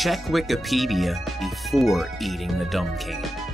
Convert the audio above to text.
Check Wikipedia before eating the dumb cane.